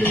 On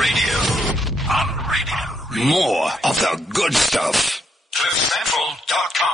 radio. On radio. More of the good stuff. CliffCentral.com.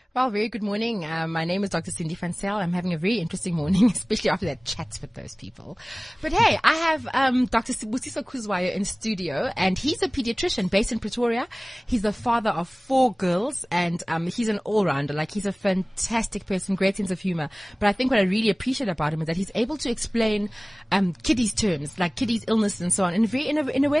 Well, very good morning. Um, my name is Dr. Sindi van Zyl. I'm having a very interesting morning, especially after that chat with those people. But hey, I have um, Dr. Sibusiso Kuzwayo in studio, and he's a pediatrician based in Pretoria. He's the father of four girls, and um, he's an all-rounder. Like he's a fantastic person, great sense of humor. But I think what I really appreciate about him is that he's able to explain um, kiddies' terms, like kiddies' illness and so on, in a, very, in a in a way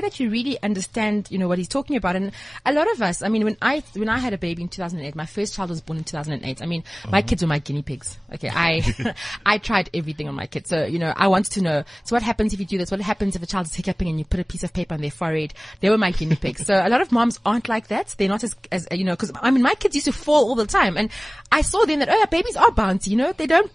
that you really understand, you know, what he's talking about. And a lot of us, I mean, when I when I had a baby in 2008, my first child was born in 2008. I mean, my kids were my guinea pigs. Okay, I I tried everything on my kids. So you know, I wanted to know. So what happens if you do this? What happens if a child is hiccuping and you put a piece of paper on their forehead? They were my guinea pigs. So a lot of moms aren't like that. They're not as as you know, because I mean, my kids used to fall all the time, and I saw then that oh, yeah, babies are bouncy. You know, they don't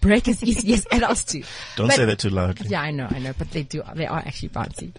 break as easy as adults do. Don't But- say that too loudly. yeah, I know, I know, but they do, they are actually bouncy.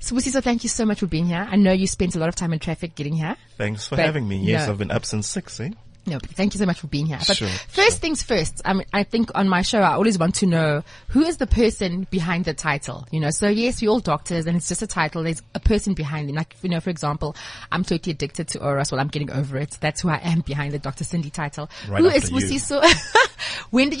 So, Busiso, thank you so much for being here. I know you spent a lot of time in traffic getting here. Thanks for having me. Yes, no. I've been up since six, eh? No, but thank you so much for being here. But Sure, first things first, I mean, I think on my show, I always want to know who is the person behind the title, you know? So yes, we're all doctors and it's just a title. There's a person behind it. Like, you know, for example, I'm totally addicted to Oros. Well, I'm getting over it. That's who I am behind the Dr. Sindi title. Right who is you. When did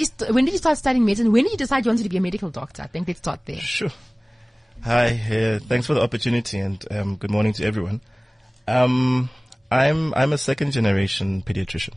you, st- when did you start studying medicine? When did you decide you wanted to be a medical doctor? I think let's start there. Sure. Hi, uh, thanks for the opportunity and um, good morning to everyone. Um, I'm I'm a second generation pediatrician,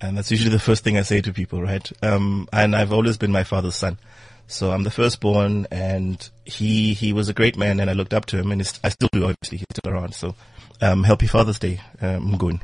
and that's usually the first thing I say to people, right? Um, and I've always been my father's son, so I'm the firstborn, and he he was a great man, and I looked up to him, and I still do. Obviously, he's still around. So, um, Happy Father's Day, um.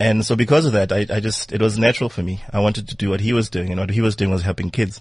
And so because of that, I, I just, it was natural for me. I wanted to do what he was doing and what he was doing was helping kids.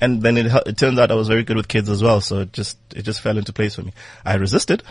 And then it, it turns out I was very good with kids as well. So it just, it just fell into place for me. I resisted.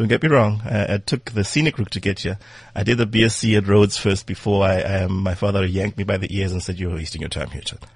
Don't get me wrong. I, I took the scenic route to get here. I did the BSc at Rhodes first before I, um, my father yanked me by the ears and said, you're wasting your time here, child.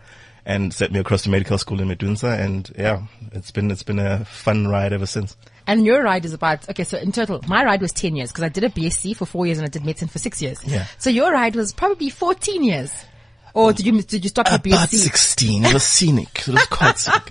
And sent me across to medical school in Medunsa. And yeah, it's been, it's been a fun ride ever since. And your ride is about, okay, so in total, my ride was 10 years because I did a BSc for four years and I did medicine for six years. Yeah. So your ride was probably 14 years. Or did you, did you stop at About BSc? 16. It was scenic. It was quite scenic.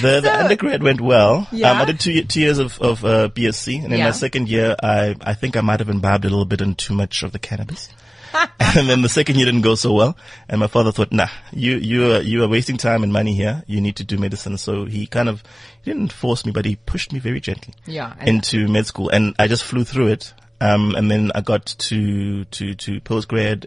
The, the undergrad went well. Yeah. Um, I did two, two years of, of uh, BSc, and in Yeah. my second year, I, I think I might have imbibed a little bit in too much of the cannabis. and then the second year didn't go so well, and my father thought, "Nah, you you are you are wasting time and money here. You need to do medicine." So he kind of he didn't force me, but he pushed me very gently Yeah, into med school, and I just flew through it. Um, and then I got to to to postgrad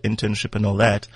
internship and all that.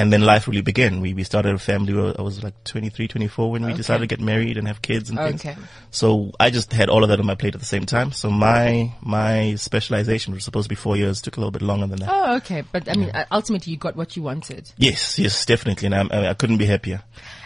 And then life really began. We, we started a family. I was like 23, 24 when we decided to get married and have kids and things. Okay. So I just had all of that on my plate at the same time. So my, my specialization was supposed to be four years, took a little bit longer than that. Oh, okay. But I mean, uh, ultimately you got what you wanted. Yes, yes, definitely. And I, I couldn't be happier.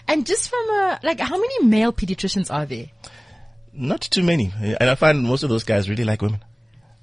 And just from a, like, how many male pediatricians are there? Not too many. And I find most of those guys really like women.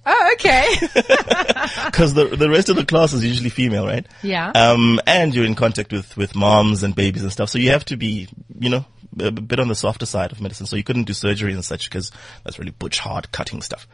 Oh, okay. Cause the, the rest of the class is usually female, right? Yeah. Um, and you're in contact with, with moms and babies and stuff. So you have to be, you know, a bit on the softer side of medicine. So you couldn't do surgery and such because that's really butch, hard cutting stuff.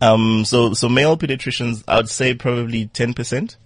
Um, so, so male pediatricians, I would say probably 10%.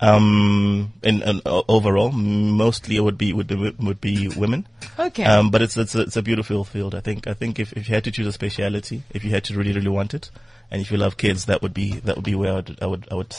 Um, in, in o- overall, mostly it would be, would be, would be women. Okay. Um, but it's, it's a, it's a beautiful field. I think, I think if, if you had to choose a speciality, if you had to really, really want it, and if you love kids, that would be, that would be where I would, I would, I would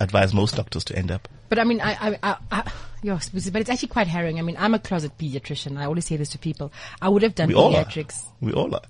advise most doctors to end up. But I mean, I, I, I, I yes, but it's actually quite harrowing. I mean, I'm a closet pediatrician. I always say this to people. I would have done We all pediatrics. We all are.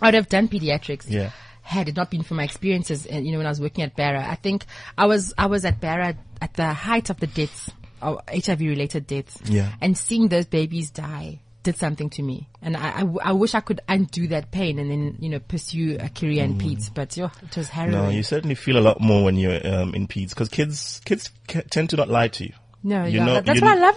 I would have done pediatrics. Yeah. Had it not been for my experiences, and you know, when I was working at Bara, I think I was, I was at Bara at the height of the deaths, of HIV related deaths. Yeah. And seeing those babies die did something to me. And I, I w- I wish I could undo that pain and then, you know, pursue a career in peds, but yo, it was harrowing. Mm. No, you certainly feel a lot more when you're um, in peds because kids kids ca- tend to not lie to you. No, You yeah, know- that's you what I love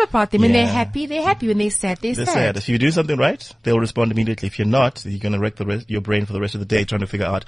about them. When they're happy, they're happy. When they're sad, they're, They're sad. sad. If you do something right, they'll respond immediately. If you're not, you're gonna wreck the rest, your brain for the rest of the day trying to figure out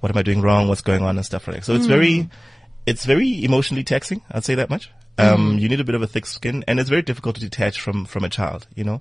what am I doing wrong, what's going on, and stuff like that. So it's very, it's very emotionally taxing. I'd say that much. Um, you need a bit of a thick skin, and it's very difficult to detach from from a child. You know.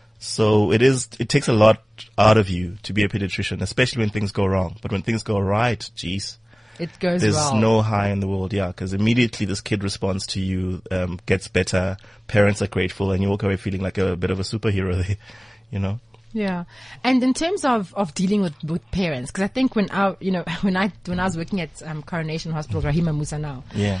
So it is, it takes a lot out of you to be a pediatrician, especially when things go wrong. But when things go right, geez, It goes there's well. no high in the world, yeah, because immediately this kid responds to you, um, gets better, parents are grateful, and you walk away feeling like a bit of a superhero, there, you know. Yeah. And in terms of, of dealing with, with parents, because I think when I, you know, when I, when I was working at um, Coronation Hospital, Rahima Moosa now, Yeah.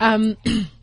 um,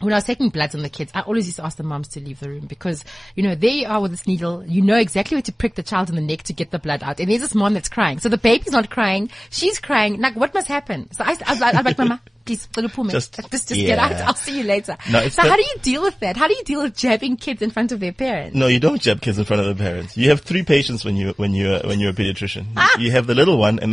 when I was taking bloods on the kids, I always used to ask the moms to leave the room because, you know, they are with this needle. You know exactly where to prick the child in the neck to get the blood out. And there's this mom that's crying. So the baby's not crying. She's crying. Like, what must happen? So I, I, was like- I'm like, Mama, please, little pull me. Just- Just, just, get out. yeah. I'll see you later. No, so the- how do you deal with that? How do you deal with jabbing kids in front of their parents? No, you don't jab kids in front of their parents. You have three patients when you when you when you're a pediatrician. Ah! You have the little one and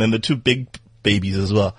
then the two big babies as well.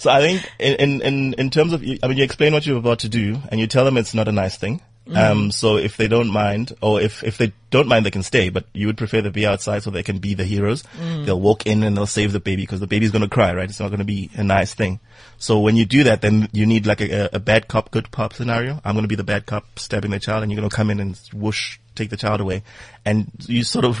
So I think in in in, terms of I mean you explain what you're about to do and you tell them it's not a nice thing. Um, so if they don't mind, or if, if they don't mind, they can stay, but you would prefer they be outside so they can be the heroes. They'll walk in and they'll save the baby because the baby's going to cry, right? It's not going to be a nice thing. So when you do that, then you need like a, a bad cop, good cop scenario. I'm going to be the bad cop stabbing the child and you're going to come in and whoosh, take the child away and you sort of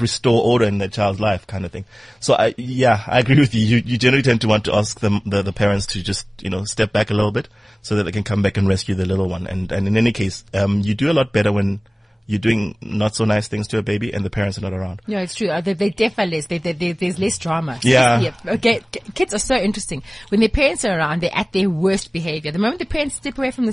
restore order in the child's life kind of thing. So I, yeah, I agree with you. You, you generally tend to want to ask them, the, the parents to just, you know, step back a little bit so that they can come back and rescue the little one. And, and in any case, um, you do a lot better when you're doing not so nice things to a baby and the parents are not around. No, it's true. Uh, They, they differ less. They, they, they, there's less drama. Yeah. Okay, kids are so interesting. When their parents are around, they're at their worst behavior. The moment the parents step away from the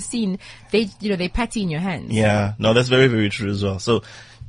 scene, they, you know, they patty in your hands. Yeah, no, that's very, very true as well. So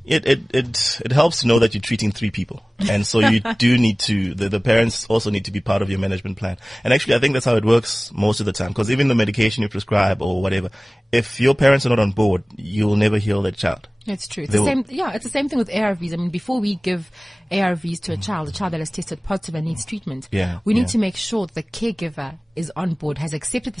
it, it, it, it helps to know that you're treating three people. And so you do need to, the, the parents also need to be part of your management plan. And actually, I think that's how it works most of the time. Cause even the medication you prescribe or whatever, if your parents are not on board, you'll never heal that child. It's true. It's the same. Yeah, it's the same thing with ARVs. I mean, before we give ARVs to a child, a child that has tested positive and needs treatment, Yeah, we need yeah. to make sure that the caregiver is on board, has accepted the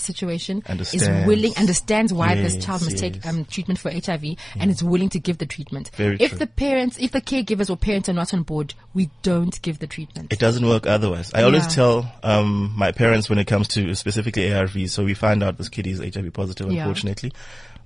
situation, is willing, understands why this child must take um, treatment for HIV, and is willing to give the treatment. Very if true. the parents, if the caregivers or parents are not on board, we don't give the treatment. It doesn't work otherwise. I always tell um, my parents when it comes to specifically ARVs. So we find out this kid is HIV positive. Yeah. Unfortunately,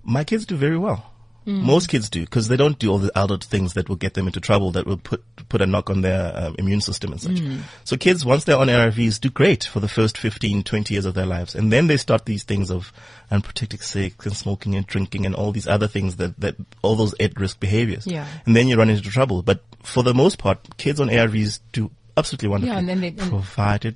my kids do very well. Mm. Most kids do because they don't do all the adult things that will get them into trouble. That will put put a knock on their um, immune system and such. Mm. So kids, once they're on ARVs, do great for the first 15, 20 years of their lives, and then they start these things of unprotected sex and smoking and drinking and all these other things that that all those at risk behaviors. Yeah. And then you run into trouble. But for the most part, kids on ARVs do absolutely wonderfully, and then they- provided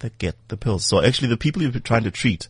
they get the pills. So actually, the people you're trying to treat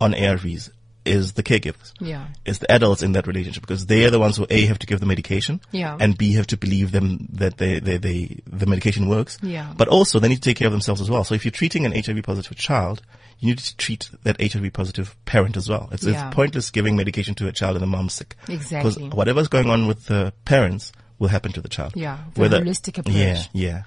on ARVs is the caregivers. Yeah. It's the adults in that relationship because they are the ones who A have to give the medication. Yeah. And B have to believe them that they, they, they, the medication works. Yeah. But also they need to take care of themselves as well. So if you're treating an HIV positive child, you need to treat that HIV positive parent as well. It's, Yeah. it's pointless giving medication to a child and the mom's sick. Exactly. Because whatever's going on with the parents will happen to the child. Yeah, the holistic approach. Yeah, yeah.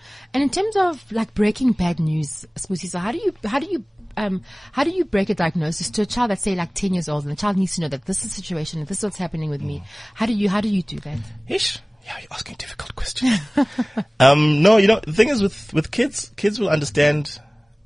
And in terms of like breaking bad news, Smoothie, so how do you how do you um how do you break a diagnosis to a child that's say like ten years old and the child needs to know that this is the situation and this is what's happening with me? How do you how do you do that? Ish. Yeah, you're asking difficult questions. um, no, you know, the thing is with, with kids, kids will understand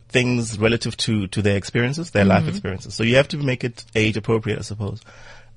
things relative to, to their experiences, their life experiences. So you have to make it age appropriate, I suppose.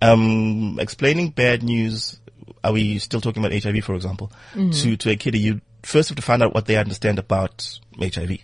Um, explaining bad news, are we still talking about HIV, for example, to, to a kid, you first have to find out what they understand about HIV.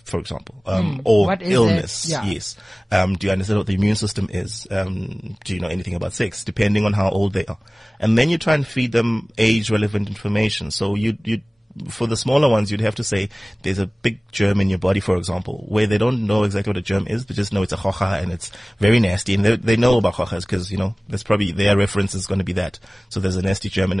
For example, um, or illness. Yeah. Yes. Um, do you understand what the immune system is? Um, do you know anything about sex? Depending on how old they are. And then you try and feed them age relevant information. So you, you, for the smaller ones, you'd have to say there's a big germ in your body, for example, where they don't know exactly what a germ is, but just know it's a hoja and it's very nasty. And they, they know about hojas because, you know, that's probably their reference is going to be that. So there's a nasty germ and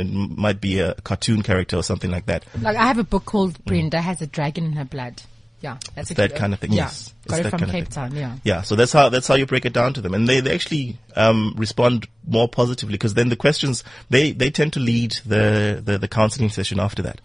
it m- might be a cartoon character or something like that. Like I have a book called Brenda has a dragon in her blood. Yeah, that's a that good- kind of thing. Yeah, Yes, got it that from kind Cape. Town. Yeah. Yeah, so that's how that's how you break it down to them, and they they actually um, respond more positively because then the questions they they tend to lead the the, the counseling session after that,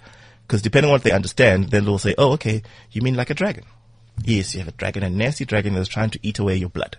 because depending on what they understand, then they'll say, oh okay, you mean like a dragon? Yes, you have a dragon, a nasty dragon that's trying to eat away your blood.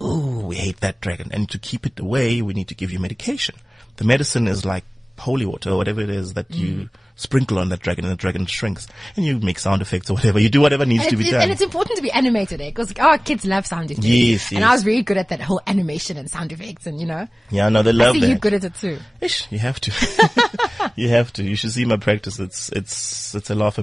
Oh, we hate that dragon, and to keep it away, we need to give you medication. The medicine is like holy water or whatever it is that Mm. you sprinkle on that dragon, and the dragon shrinks, and you make sound effects or whatever. You do whatever needs And to be done. and it's important to be animated, eh? Because our kids love sound effects. Yes, And. I was really good at that whole animation and sound effects, and you know, yeah, no, they love see that. you good at it too. Ish, you have to. you have to. You should see my practice. It's it's it's a laugh a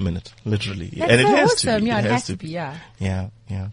minute, literally, That's and it has awesome. to. Be. Yeah, it has to be. Yeah. Yeah, yeah.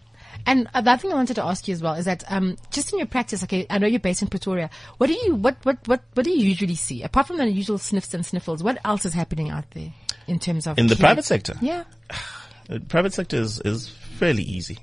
And the other thing I wanted to ask you as well is that um, just in your practice, okay, I know you're based in Pretoria. What do you what what what what do you usually see apart from the usual sniffs and sniffles? What else is happening out there in terms of In the kids? private sector? Yeah. Private sector is, is fairly easy,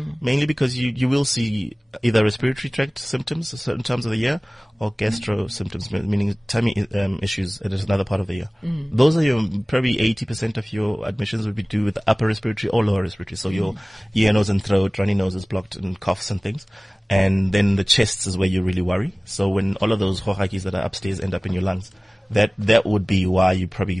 mainly because you, you will see either respiratory tract symptoms at certain times of the year or gastro symptoms, meaning tummy um, issues at another part of the year. Those are your probably 80% of your admissions would be due with the upper respiratory or lower respiratory. So your ear, nose and throat, runny noses, blocked and coughs and things. And then the chests is where you really worry. So when all of those hohakis that are upstairs end up in your lungs, that that would be why you probably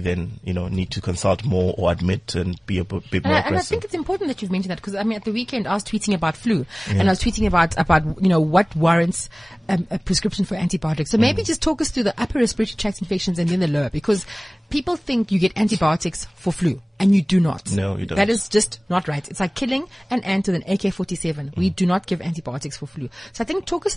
then you know need to consult more or admit and be a bit And more I, and I think it's important that you've mentioned that because I mean, at the weekend I was tweeting about flu, and I was tweeting about about you know what warrants um, a prescription for antibiotics. So Mm. maybe just talk us through the upper respiratory tract infections and then the lower, because people think you get antibiotics for flu, and you do not. No, you don't. That is just not right. It's like killing an ant with an AK-47. We do not give antibiotics for flu. So I think talk us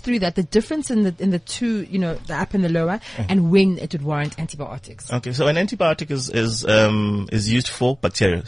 through that, the difference in the in the two, you know, the upper and the lower, Mm. and when it would warrant antibiotics. Okay, so an antibiotic is is um, is used for bacteria,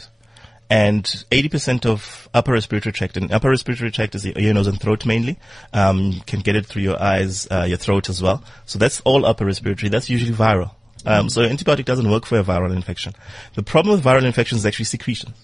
and 80% of upper respiratory tract and upper respiratory tract is ear, nose, and throat mainly. Um, you can get it through your eyes, uh, your throat as well. So that's all upper respiratory. That's usually viral. Um, so antibiotic doesn't work for a viral infection. The problem with viral infections is actually secretions.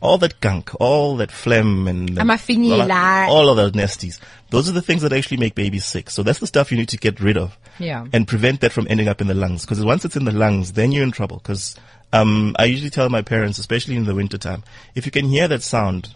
All that gunk, all that phlegm and Amafinyela. all of those nasties. Those are the things that actually make babies sick. So that's the stuff you need to get rid of Yeah. and prevent that from ending up in the lungs. Because once it's in the lungs, then you're in trouble. Because um, I usually tell my parents, especially in the wintertime, if you can hear that sound,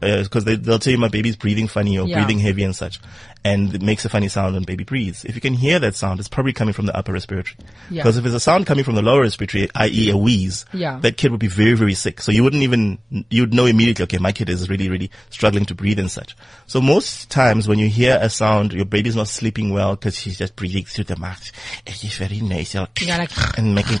Uh, because they, they'll tell you my baby's breathing funny or Yeah. breathing heavy and such, and it makes a funny sound when baby breathes. If you can hear that sound, it's probably coming from the upper respiratory. Yeah. Because if there's a sound coming from the lower respiratory, i.e. a wheeze, Yeah. that kid would be very, very sick. So you wouldn't even, you'd know immediately, okay, my kid is really, really struggling to breathe and such. So most times when you hear a sound, your baby's not sleeping well because she's just breathing through the mouth. It's just very nasal Yeah, like- and making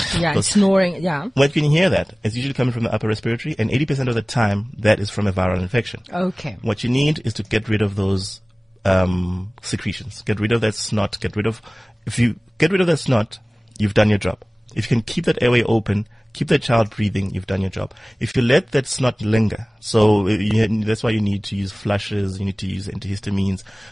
Yeah, those snoring. Yeah. when you can hear that, it's usually coming from the upper respiratory, and 80% of the time, that is from a viral infection. Okay. What you need is to get rid of those um, secretions. Get rid of that snot. Get rid of. If you get rid of that snot, you've done your job. If you can keep that airway open, keep that child breathing, you've done your job. If you let that snot linger, so uh, you, that's why you need to use flushes. You need to use antihistamines.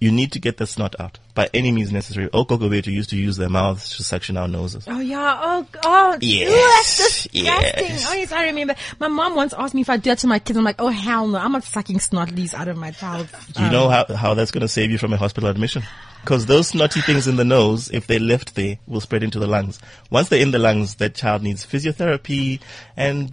You need to get the snot out by any means necessary. Oh, Okokobetu used to use their mouths to suction our noses. Oh yeah. Oh oh. Yes, Ew, that's disgusting. yes. Oh yes, I remember. My mom once asked me if I do that to my kids. I'm like, oh hell no, I'm not sucking snot leaves out of my child's. Do you know um, how, how that's going to save you from a hospital admission? Because those snotty things in the nose, if they're left there, will spread into the lungs. Once they're in the lungs, that child needs physiotherapy and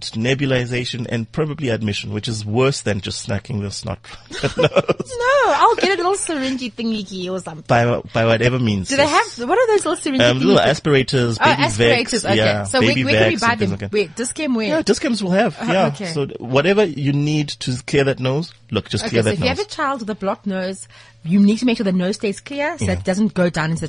nebulization and probably admission, which is worse than just snacking the snot from the nose. No, I'll get a little syringy thingy or something. By, by whatever means. Do they have what are those little syringy um, little aspirators, Oh, baby aspirators. Vex, okay. yeah, so where, baby where can we buy them? like. Wait, Dis-Chem where? Yeah, Dis-Chems will have. Uh-huh, yeah. okay. So whatever you need to clear that nose, look, just Okay, clear so that if you have a child with a blocked nose, you need to make sure the nose stays clear so Yeah. it doesn't go down into the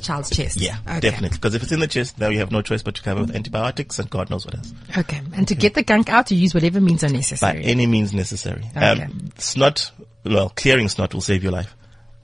child's chest. yeah, Okay. definitely. Because if it's in the chest, now you have no choice but to cover with antibiotics and God knows what else. Okay, and to get the gunk out, you use whatever means are necessary. by any means necessary. Okay. Um, snot, well, clearing snot will save your life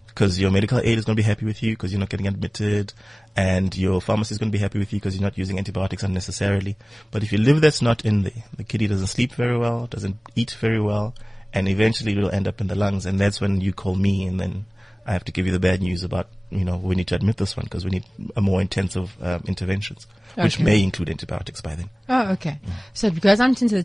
because your medical aid is going to be happy with you because you're not getting admitted, and your pharmacy is going to be happy with you because you're not using antibiotics unnecessarily. But if you leave that snot in there, the kitty doesn't sleep very well, doesn't eat very well, and eventually it will end up in the lungs, and that's when you call me, and then I have to give you the bad news about, you know, we need to admit this one because we need a more intensive um, interventions, which may include antibiotics by then. oh, okay. So it goes out into the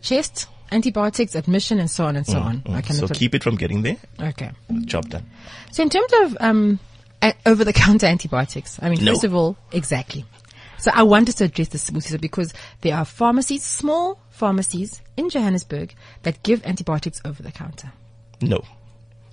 chest, antibiotics, admission, and so on and so on. Mm, Okay, so keep it from getting there. okay. Job done. So in terms of um, over-the-counter antibiotics, I mean, No. first of all, exactly. So I wanted to address this, Musisa, because there are pharmacies, small pharmacies in Johannesburg that give antibiotics over the counter. No.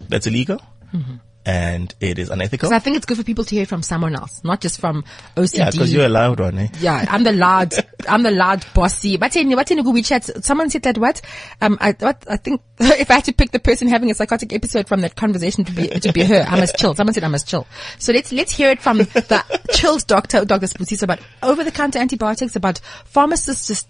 That's illegal. Mm-hmm. And it is unethical. So I think it's good for people to hear from someone else, not just from OCD. Yeah, because you're a loud one, eh? Yeah, I'm the loud, I'm the loud bossy. But in, what in a Google chat, someone said that what? Um, I, what, I think if I had to pick the person having a psychotic episode from that conversation to be, to be her, I must chill. Someone said I must chill. So let's, let's hear it from the chilled doctor, Dr. Sibusiso about over-the-counter antibiotics, about pharmacists just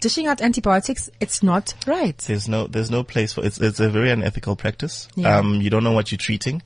dishing out antibiotics. It's not right. There's no, there's no place for, it's, it's a very unethical practice. Yeah. Um, you don't know what you're treating.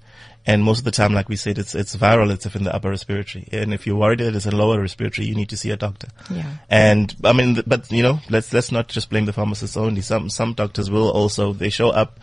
And most of the time, like we said, it's, it's viral, it's in the upper respiratory. And if you're worried that it's in lower respiratory, you need to see a doctor. Yeah. And, I mean, but, you know, let's, let's not just blame the pharmacists only. Some, some doctors will also, they show up,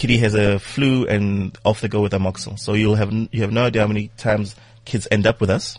kitty has a flu and off they go with amoxil. So you'll have n- you have no idea how many times kids end up with us,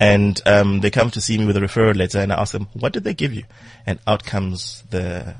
and um, they come to see me with a referral letter, and I ask them, "What did they give you?" And out comes the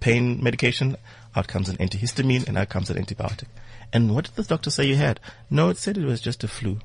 pain medication, out comes an antihistamine, and out comes an antibiotic. And what did the doctor say you had? No, it said it was just a flu.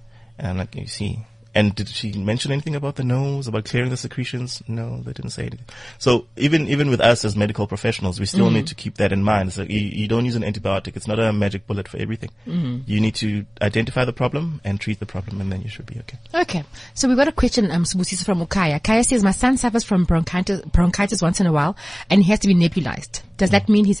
And I'm like, you see. And did she mention anything about the nose, about clearing the secretions? No, they didn't say anything. So even, even with us as medical professionals, we still need mm-hmm. to keep that in mind. So you, you don't use an antibiotic. It's not a magic bullet for everything. Mm-hmm. You need to identify the problem and treat the problem and then you should be okay. Okay, so we've got a question, um, Sibusiso from Ukaya. Kaya says, my son suffers from bronchitis, bronchitis once in a while and he has to be nebulized. Does that mm. mean he's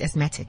asthmatic?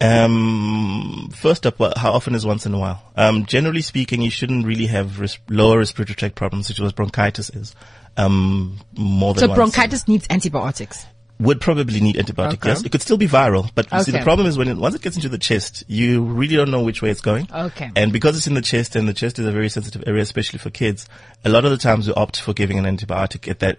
Um, first up, uh, how often is once in a while? Um, generally speaking, you shouldn't really have res- lower respiratory tract problems, which is what bronchitis is. Um, more than So bronchitis needs antibiotics. Would probably need antibiotic. Okay. Yes, it could still be viral, but you see, the problem is when it, once it gets into the chest, you really don't know which way it's going. Okay. And because it's in the chest, and the chest is a very sensitive area, especially for kids, a lot of the times we opt for giving an antibiotic at that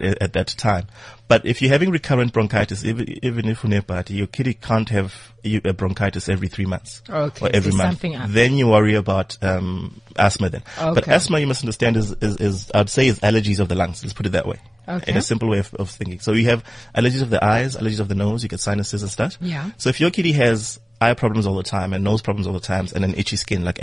at that time. But if you're having recurrent bronchitis, even, even if unepati, your kitty can't have a bronchitis every three months Okay, or every there's month. something. Then you worry about um, asthma. Then, okay. but asthma, you must understand, is, is is I'd say is allergies of the lungs. Let's put it that way. Okay. In a simple way of, of thinking. So you have allergies of the eyes, allergies of the nose, you get sinuses and stuff. Yeah. So if your kitty has eye problems all the time and nose problems all the time and an itchy skin like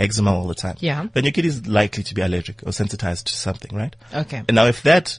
eczema all the time, Yeah. then your kitty is likely to be allergic or sensitized to something, right? Okay. And now if that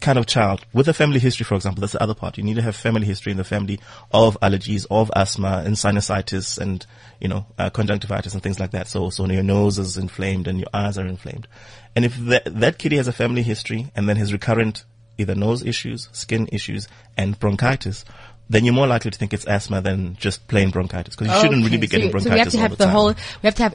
kind of child with a family history, for example, that's the other part. You need to have family history in the family of allergies, of asthma and sinusitis and, you know, uh, conjunctivitis and things like that. So, so your nose is inflamed and your eyes are inflamed. And if that, that kitty has a family history and then has recurrent either nose issues, skin issues and bronchitis, then you're more likely to think it's asthma than just plain bronchitis because you shouldn't really be so getting you- bronchitis So we have to have the, the, whole, we have to have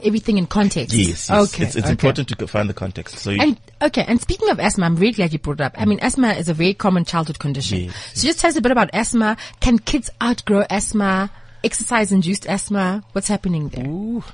everything in context. Yes, yes. Okay. It's, it's okay. important to find the context. So you, And okay, and speaking of asthma, I'm really glad you brought it up. I mean, asthma is a very common childhood condition. Yes, So just tell us a bit about asthma. Can kids outgrow asthma? Exercise-induced asthma? What's happening there? Ooh.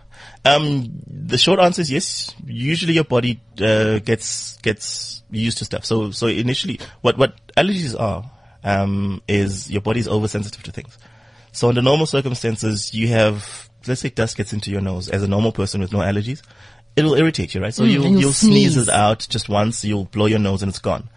Um, the short answer is yes. Usually your body uh, gets gets used to stuff. So so initially, what what allergies are um, is your body's oversensitive to things. So under normal circumstances, you have let's say dust gets into your nose as a normal person with no allergies. It'll irritate you, right? So you'll and you'll you'll sneeze sneeze. it out just once. You'll blow your nose and it's gone.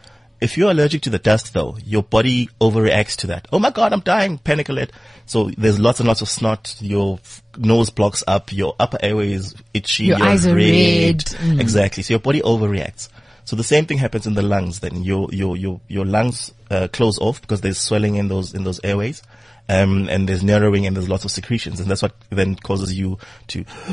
If you're allergic to the dust though, your body overreacts to that. Oh my god, I'm dying, panic alert. So there's lots and lots of snot, your f- nose blocks up, your upper airway is itchy, Your eyes are red. Mm. Exactly. So your body overreacts. So the same thing happens in the lungs then. Your, your, your, your lungs, uh, close off because there's swelling in those, in those airways. Um, and there's narrowing and there's lots of secretions and that's what then causes you to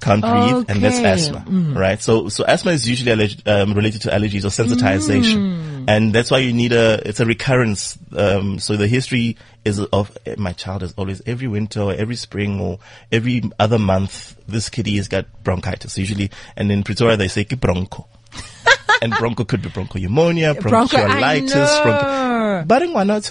can't breathe and that's Okay. asthma, right? So, so asthma is usually allerg- um, related to allergies or sensitization. And that's why you need a, it's a recurrence. Um, so the history is of my child is always every winter or every spring or every other month, this kitty has got bronchitis usually. And in Pretoria, they say "Ke broncho. and broncho could be bronchopneumonia, Broncho, bronchiolitis, know. broncho. But in one, it's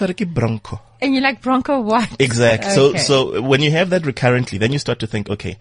broncho. And you're like, Bronco, what? Exactly. Okay. So, so when you have that recurrently, then you start to think, okay,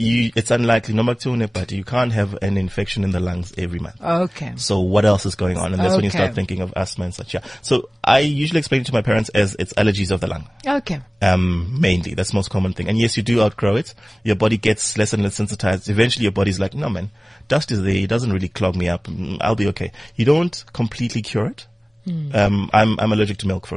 you, it's unlikely, no bacteria, but you can't have an infection in the lungs every month. Okay. So what else is going on? And that's when you start thinking of asthma and such. Yeah. So I usually explain it to my parents as it's allergies of the lung. Okay. Um, mainly. That's the most common thing. And yes, you do outgrow it. Your body gets less and less sensitized. Eventually your body's like, no man, dust is there. It doesn't really clog me up. Mm, I'll be okay. You don't completely cure it. Um, I'm, I'm allergic to milk, for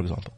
example.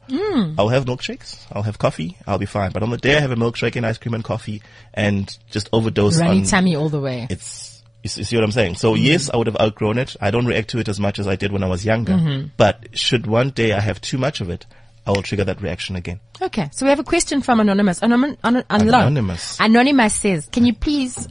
I'll have milkshakes. I'll have coffee. I'll be fine. But on the day I have a milkshake and ice cream and coffee and just overdose Runny on, tummy all the way. it's you see what I'm saying. So yes, I would have outgrown it. I don't react to it as much as I did when I was younger. But should one day I have too much of it, I will trigger that reaction again. Okay, so we have a question from Anonymous. Anonymous, Anon- Anon- Anonymous. Anonymous says, can you please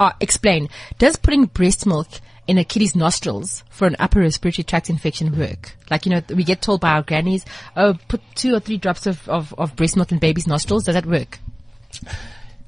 uh, explain, does putting breast milk in a kiddie's nostrils for an upper respiratory tract infection work? Like, you know, we get told by our grannies, oh, put two or three drops of, of, of breast milk in baby's nostrils. Does that work?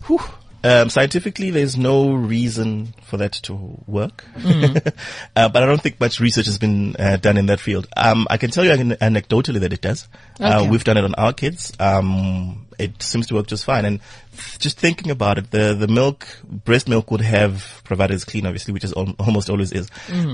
Whew. Um, scientifically, there's no reason for that to work, uh, but I don't think much research has been uh, done in that field. Um, I can tell you an- anecdotally that it does. Uh, we've done it on our kids. Um, it seems to work just fine. And th- just thinking about it, the the milk, breast milk would have, provided it's clean, obviously, which is al- almost always is,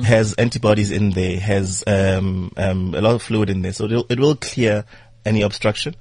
has antibodies in there, has um, um, a lot of fluid in there, so it'll, it will clear any obstruction.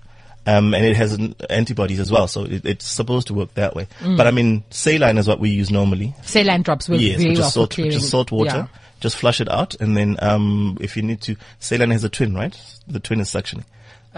Um, and it has an antibodies as well, so it, it's supposed to work that way. Mm. But I mean, saline is what we use normally. Saline drops work Yes, which is salt, for which is salt water. Yeah. Just flush it out, and then um, if you need to, saline has a twin, right? The twin is suctioning.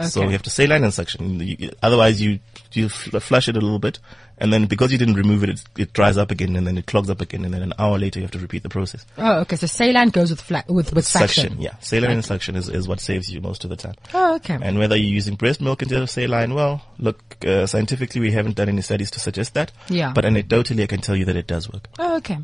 So you have to saline and suction. You- otherwise, you you flush it a little bit, and then because you didn't remove it, it, it dries up again, and then it clogs up again, and then an hour later you have to repeat the process. Oh, okay. So saline goes with fla- with with suction. yeah, saline and suction is, is what saves you most of the time. Oh, okay. And whether you're using breast milk instead of saline, well, look, uh, scientifically we haven't done any studies to suggest that. Yeah. But anecdotally, I can tell you that it does work. Oh, okay.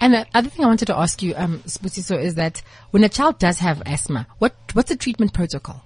And the other thing I wanted to ask you, um, Sibusiso, is that when a child does have asthma, what what's the treatment protocol?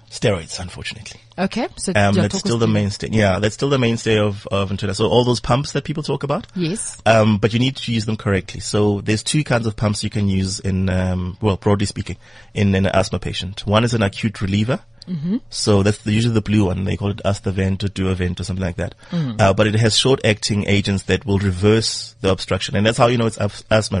Steroids, unfortunately. Okay, so Um, that's still the mainstay. Yeah, that's still the mainstay of, of. So all those pumps that people talk about. Yes. Um, but you need to use them correctly. So there's two kinds of pumps you can use in, um, well, broadly speaking, in, in an asthma patient. One is an acute reliever. Mm-hmm. So that's the, usually the blue one. They call it Asthavent or Duovent or something like that. Uh, but it has short-acting agents that will reverse the obstruction, and that's how you know it's as- asthma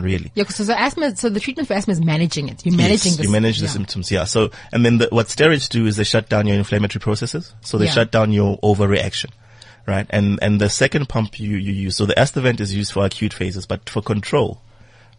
really. Yeah, so the asthma, so the treatment for asthma is managing it. You're managing yes, this. you manage the yeah. symptoms, yeah. So, and then the, what steroids do is they shut down your inflammatory processes. So they Yeah. shut down your overreaction, right? And, and the second pump you, you use, so the Asthavent is used for acute phases, but for control,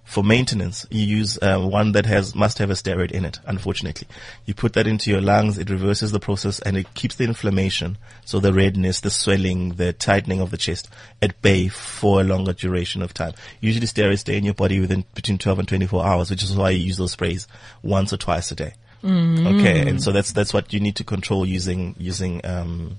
for maintenance, you use uh, one that has, must have a steroid in it, unfortunately. You put that into your lungs, it reverses the process and it keeps the inflammation, so the redness, the swelling, the tightening of the chest at bay for a longer duration of time. Usually steroids stay in your body within between 12 and 24 hours, which is why you use those sprays once or twice a day. Okay, and so that's that's what you need to control using using um,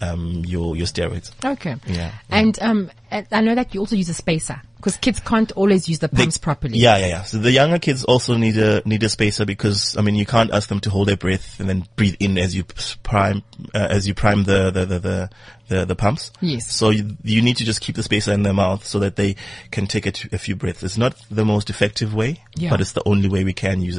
um, your your steroids. Okay. Yeah. And um, I know that you also use a spacer because kids can't always use the They- pumps properly. Yeah, yeah, yeah. So the younger kids also need a need a spacer because I mean you can't ask them to hold their breath and then breathe in as you prime uh, as you prime the the the the, the, the pumps. Yes. So you, you need to just keep the spacer in their mouth so that they can take a, t- a few breaths. It's not the most effective way, Yeah. but it's the only way we can use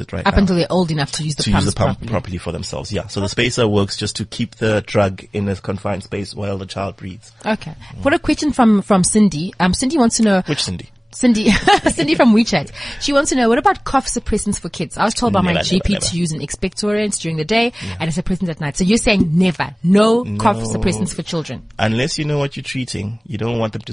it right Up now. until they're old enough to use the to pumps use the pump properly. properly for themselves. Yeah. So the spacer works just to keep the drug in a confined space while the child breathes. Okay. What a question from from Cindy. Um, Cindy wants to know. Which Cindy? Cindy, Cindy from WeChat. She wants to know what about cough suppressants for kids? I was told by my GP never, never. to use an expectorant during the day and a suppressant at night. So you're saying never, no, cough suppressants for children. Unless you know what you're treating, you don't want them to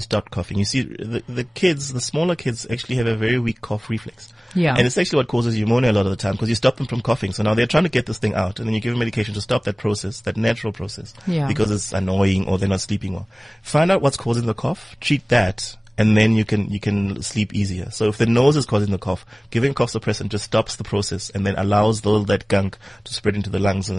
start coughing. You see, the, the kids, the smaller kids actually have a very weak cough reflex. Yeah. And it's actually what causes pneumonia a lot of the time because you stop them from coughing. So now they're trying to get this thing out and then you give them medication to stop that process, that natural process. Yeah. Because it's annoying or they're not sleeping well. Find out what's causing the cough, treat that, and then you can, you can sleep easier. So if the nose is causing the cough, giving cough suppressant just stops the process and then allows all that gunk to spread into the lungs and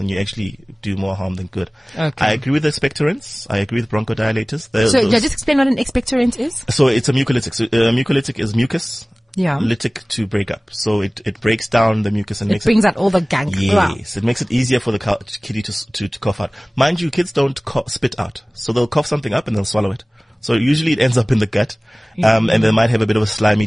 then you actually do more harm than good. Okay. I agree with expectorants. I agree with bronchodilators. The- So those- yeah, just explain what an expectorant is. so it's a mucolytic. So, uh, mucolytic is mucus. Yeah. Lytic to break up. So it, it breaks down the mucus and It makes brings out all the gunk. it, Wow. yes, it makes it easier for the cow, kitty to, to, to cough out. Mind you, kids don't cough, spit out. So they'll cough something up and they'll swallow it. So usually it ends up in the gut. Um, and they might have a bit of a slimy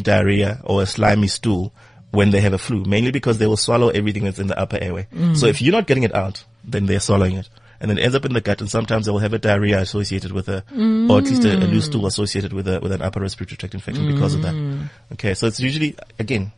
diarrhea or a slimy stool when they have a flu, mainly because they will swallow everything that's in the upper airway. Mm. So if you're not getting it out, then they're swallowing it. And then it ends up in the gut and sometimes they will have a diarrhea associated with a, mm. or at least a, a loose stool associated with a, with an upper respiratory tract infection because of that. Mm. Okay. So it's usually, again,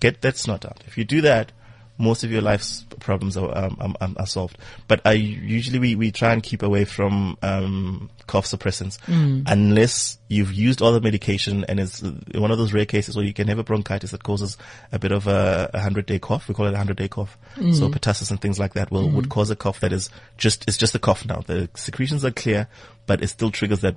get that snot out. If you do that, most of your life's problems are, um, um, um, are solved. But I usually we, we try and keep away from um, cough suppressants unless you've used all the medication and it's uh, one of those rare cases where you can have a bronchitis that causes a bit of a, a hundred day cough. We call it a hundred day cough. So pertussis and things like that will would cause a cough that is just it's just a cough now. The secretions are clear, but it still triggers that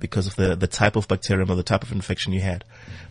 because of the the type of bacterium or the type of infection you had.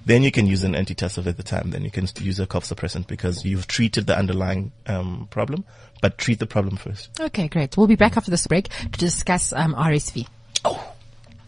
Then you can use an antitussive at the time. Then you can use a cough suppressant because you've treated the underlying um, problem, but treat the problem first. Okay, great. We'll be back after this break to discuss um, RSV. Oh.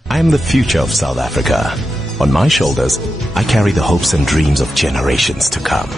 I am the future of South Africa. On my shoulders, I carry the hopes and dreams of generations to come.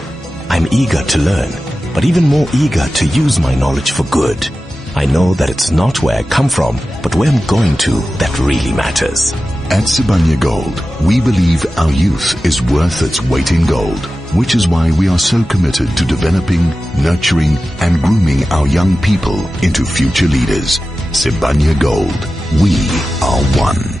I'm eager to learn, but even more eager to use my knowledge for good. I know that it's not where I come from, but where I'm going to that really matters. At Sibanye Gold, we believe our youth is worth its weight in gold, which is why we are so committed to developing, nurturing, and grooming our young people into future leaders. Sibanye Gold, we are one.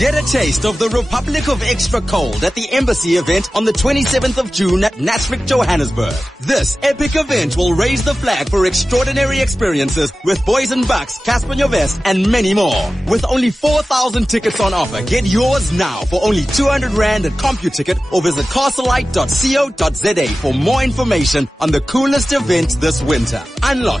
Get a taste of the Republic of Extra Cold at the Embassy event on the 27th of June at Nasrec, Johannesburg. This epic event will raise the flag for extraordinary experiences with Boys and Bucks, Cassper Nyovest, and many more. With only 4,000 tickets on offer, get yours now for only 200 Rand at CompuTicket or visit castlelite.co.za for more information on the coolest event this winter. Unlock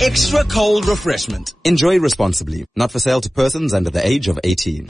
extra cold refreshment. Enjoy responsibly. Not for sale to persons under the age of 18.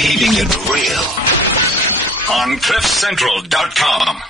Keeping it real. On CliffCentral.com.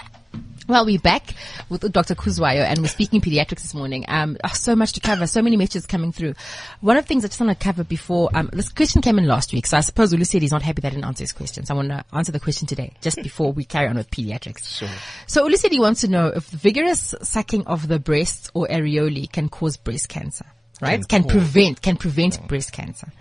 Well, we're back with Dr. Kuzwayo and we're speaking pediatrics this morning. Um, oh, so much to cover, so many messages coming through. One of the things I just want to cover before, um, this question came in last week, so I suppose Ulu said he's not happy that I didn't answer his question. So I want to answer the question today, just before we carry on with pediatrics. Sure. So Ulu said he wants to know if vigorous sucking of the breasts or areolae can cause breast cancer, right? Can, prevent, can prevent breast cancer.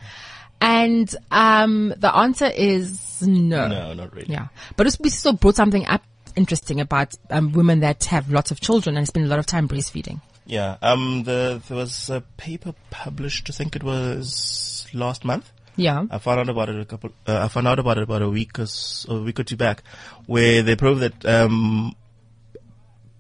And, um, the answer is no. No, not really. Yeah. But we still brought something up interesting about um, women that have lots of children and spend a lot of time breastfeeding. Yeah. Um, the, there was a paper published, I think it was last month. Yeah. I found out about it a couple, uh, I found out about it about a week or, s- a week or two back where they proved that, um,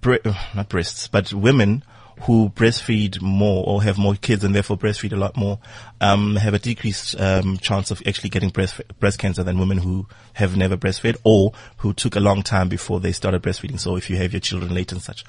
bre- uh, not breasts, but women who breastfeed more or have more kids and therefore breastfeed a lot more, um, have a decreased, um, chance of actually getting breast, breast cancer than women who have never breastfed or who took a long time before they started breastfeeding. So if you have your children late and such.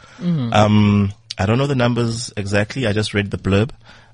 Um, I don't know the numbers exactly. I just read the blurb.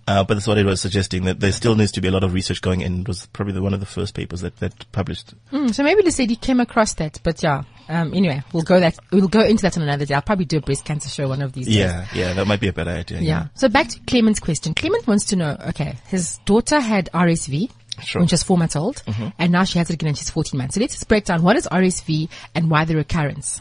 Uh, but that's what it was suggesting that there still needs to be a lot of research going in. It was probably the, one of the first papers that, that published. Mm, so maybe Lucidi came across that, but yeah. Um, anyway, we'll go that, we'll go into that on another day. I'll probably do a breast cancer show one of these days. Yeah, yeah, that might be a better idea. Yeah. So back to Clement's question. Clement wants to know, okay, his daughter had RSV Sure. when she was four months old, and now she has it again and she's 14 months. So let's break down what is RSV and why the recurrence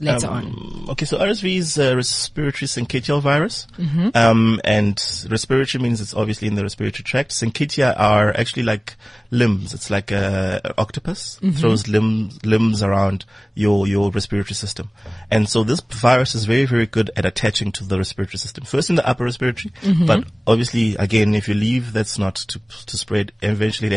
later on. Um, Okay, so RSV is a respiratory syncytial virus. Mm-hmm. Um, and respiratory means it's obviously in the respiratory tract. Syncytia are actually like limbs. It's like a, a octopus Mm-hmm. throws limbs, limbs around your, your respiratory system. And so this virus is very, very good at attaching to the respiratory system. First in the upper respiratory, Mm-hmm. but obviously again, if you leave, that's not to, to spread. Eventually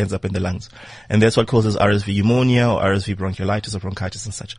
ends up in the lungs. And that's what causes RSV pneumonia or RSV bronchiolitis or bronchitis and such.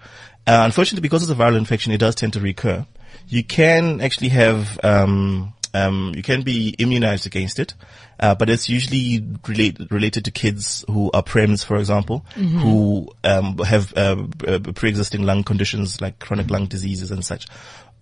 Uh, unfortunately, because it's a viral infection, it does tend to recur. You can actually have, um, um, you can be immunized against it, uh, but it's usually relate, related to kids who are prems, for example, who um, have uh, uh, pre-existing lung conditions like chronic lung diseases and such.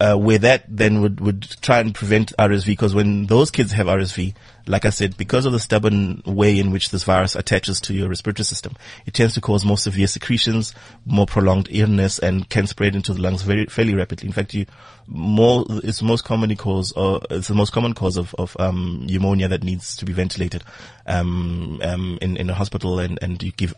Uh, where that then would, would try and prevent RSV because when those kids have RSV, like I said, because of the stubborn way in which this virus attaches to your respiratory system, it tends to cause more severe secretions, more prolonged illness, and can spread into the lungs very fairly rapidly. In fact, you more it's the most commonly cause or it's the most common cause of of um, pneumonia that needs to be ventilated um, um, in in a hospital, and and you give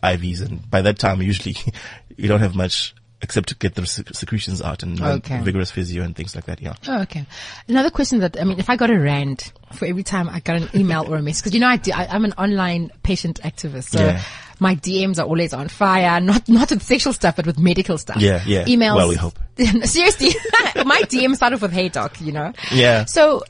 IVs, and by that time usually you don't have much. Except to get the secretions out and Okay. vigorous physio and things like that. Yeah. Oh, okay. Another question that, I mean, if I got a rand for every time I got an email or a message, because you know, I do, I, I'm an online patient activist, so Yeah. my DMs are always on fire, not, not with sexual stuff, but with medical stuff. Yeah, yeah. Emails. Well, we hope. Seriously, my DM started with hey doc, you know? Yeah. So,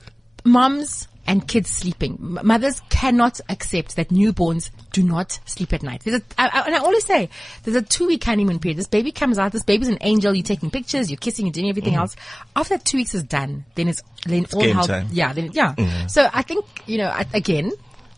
moms and kids sleeping. M- Mothers cannot accept that newborns do not sleep at night. There's a, I, I, and I always say, there's a two week honeymoon period. This baby comes out, this baby's an angel, you're taking pictures, you're kissing, you're doing everything else. After that two weeks is done, then it's, then all Mm. game hell, time. yeah, then, yeah. So I think, you know, I, again,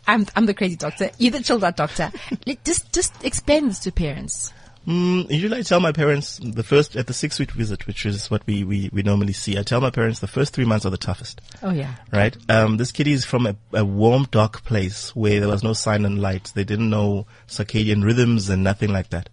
I'm, I'm the crazy doctor. You're the chilled out doctor. Just, just explain this to parents. Mm, usually I tell my parents the first, at the six week visit, which is what we, we, we normally see, I tell my parents the first three months are the toughest. Oh yeah. Right? Um, this kitty is from a, a warm, dark place where there was no sign and light. They didn't know circadian rhythms and nothing like that.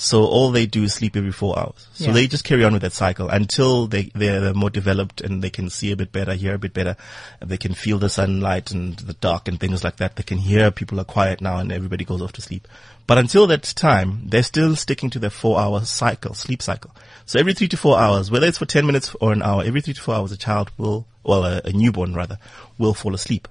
So all they do is sleep every four hours. So Yeah. they just carry on with that cycle until they, they're more developed and they can see a bit better, hear a bit better. They can feel the sunlight and the dark and things like that. They can hear people are quiet now and everybody goes off to sleep. But until that time, they're still sticking to their four hour cycle, sleep cycle. So every three to four hours, whether it's for 10 minutes or an hour, every three to four hours, a child will, well, a, a newborn rather, will fall asleep.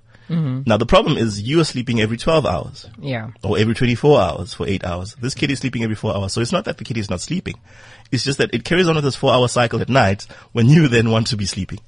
Mm-hmm. Now the problem is you are sleeping every 12 hours Yeah. or every 24 hours for eight hours. This kid is sleeping every four hours. So it's not that the kid is not sleeping. It's just that it carries on with this four hour cycle at night when you then want to be sleeping.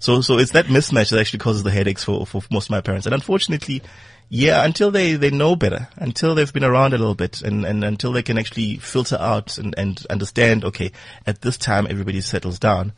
So, so it's that mismatch that actually causes the headaches for, for most of my parents. And unfortunately, Yeah, until they, they know better, until they've been around a little bit and, and until they can actually filter out and, and understand, okay, at this time everybody settles down.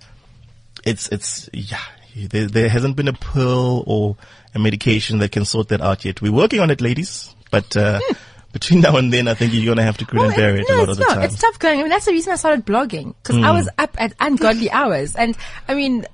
It's, it's, yeah, there, there hasn't been a pill or a medication that can sort that out yet. We're working on it, ladies, but, uh, hmm. between now and then, I think you're going to have to grin and bear it no, a lot it's of the not. time. It's tough going. I mean, that's the reason I started blogging because I hmm. was up at ungodly hours, and I mean.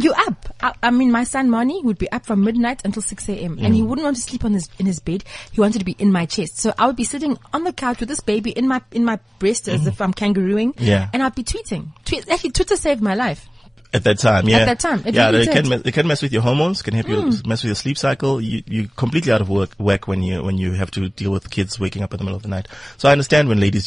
You up? I, I mean, my son Mani would be up from midnight until six a.m. and he hmm. wouldn't want to sleep on his in his bed. He wanted to be in my chest, so I would be sitting on the couch with this baby in my in my breast as if I'm kangarooing. Yeah. and I'd be tweeting. Tweet, actually, Twitter saved my life. At that time, yeah. At that time, it yeah, really it did. can, can mess with your hormones, can help you mm. mess with your sleep cycle. You, you're completely out of work, whack when you, when you have to deal with kids waking up in the middle of the night. So I understand when ladies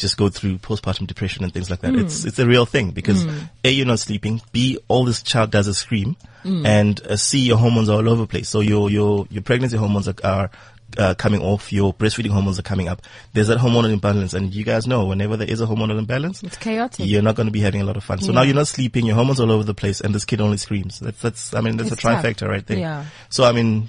just go through postpartum depression and things like that. Mm. It's, it's a real thing because mm. A, you're not sleeping. B, all this child does is scream. And uh, C, your hormones are all over the place. So your, your, your pregnancy hormones are, are uh, coming off, your breastfeeding hormones are coming up. There's that hormonal imbalance, and you guys know whenever there is a hormonal imbalance, It's chaotic. you're not going to be having a lot of fun. So now you're not sleeping, your hormones all over the place, and this kid only screams. That's that's I mean that's It's a tough. trifecta right there. Yeah. So I mean,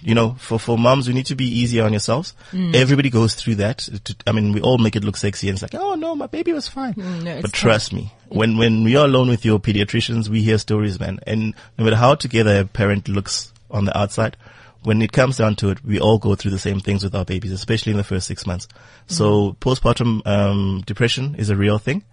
you know, for for moms, we need to be easier on yourselves. Mm. Everybody goes through that. I mean, we all make it look sexy, and it's like, oh no, my baby was fine. Mm, no, but tough. trust me, when when we are alone with your pediatricians, we hear stories, man. And no matter how together a parent looks on the outside, when it comes down to it, we all go through the same things with our babies, especially in the first six months. So postpartum um, depression is a real thing,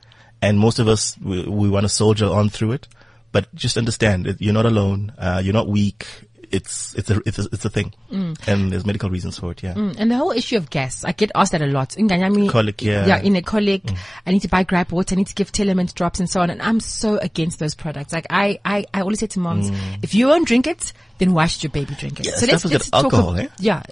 and most of us we, we want to soldier on through it. But just understand, you're not alone. Uh, you're not weak. It's it's a it's a, it's a thing, and there's medical reasons for it. Yeah. Mm, And the whole issue of gas, I get asked that a lot. Nganyami, Colic, yeah. Yeah, in a colic, I need to buy gripe water, I need to give Telament drops and so on. And I'm so against those products. Like I, I, I always say to moms, if you won't drink it, then why should your baby drink it? Yeah, stuff has got talk alcohol, of- eh? Yeah,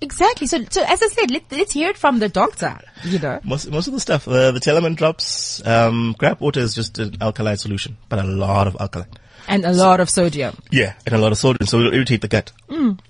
exactly. So, so as I said, let, let's hear it from the doctor, you know. Most most of the stuff, uh, the Telament drops, um, gripe water is just an alkaline solution, but a lot of alkaline. And a lot of sodium. Yeah, and a lot of sodium, so it'll irritate the gut.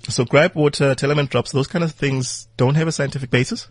So gripe water, Telament drops, those kind of things don't have a scientific basis,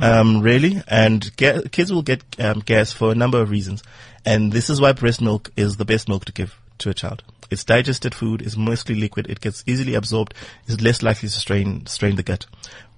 um, really. And ga- kids will get um, gas for a number of reasons, and this is why breast milk is the best milk to give to a child. It's digested food, it's mostly liquid, it gets easily absorbed, is less likely to strain strain the gut.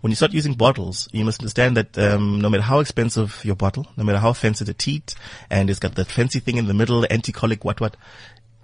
When you start using bottles, you must understand that um, no matter how expensive your bottle, no matter how fancy the teat, and it's got that fancy thing in the middle, anti-colic, what what,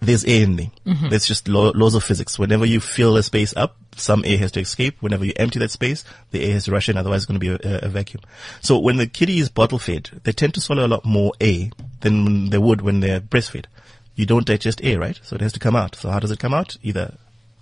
there's air in there. Mm-hmm. There's just law, laws of physics. Whenever you fill a space up, some air has to escape. Whenever you empty that space, the air has to rush in. Otherwise, it's going to be a, a, vacuum. So when the kitty is bottle fed, they tend to swallow a lot more air than they would when they're breastfed. You don't digest air, right? So it has to come out. So how does it come out? Either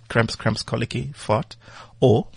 cramps, cramps, colicky, fart, or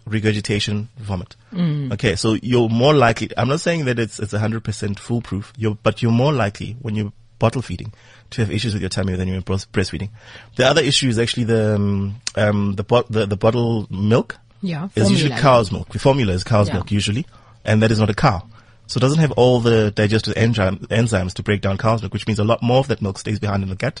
regurgitation, vomit. Mm. Okay, so you're more likely. I'm not saying that it's it's 100% foolproof. You're, but you're more likely when you're bottle feeding to have issues with your tummy than you're breast- breastfeeding. The other issue is actually the um, um the, bot- the the bottle milk. Yeah, is usually cow's milk. The formula is cow's Yeah. milk usually, and that is not a cow. So it doesn't have all the digestive enzyme, enzymes to break down cow's milk, which means a lot more of that milk stays behind in the gut.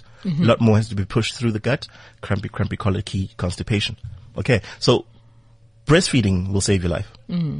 Mm-hmm. A lot more has to be pushed through the gut. Crampy, crampy, colicky, constipation. Okay, so breastfeeding will save your life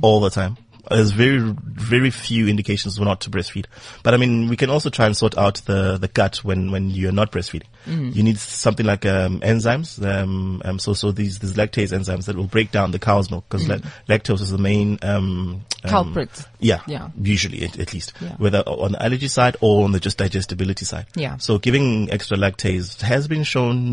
all the time. There's very, very few indications for not to breastfeed. But I mean, we can also try and sort out the, the gut when, when you're not breastfeeding. You need something like, um, enzymes. Um, um, so, so these, these lactase enzymes that will break down the cow's milk because lactose is the main, um, um, Culprit. Yeah. Yeah. Usually, at, at least. Yeah. Whether on the allergy side or on the just digestibility side. Yeah. So giving extra lactase has been shown,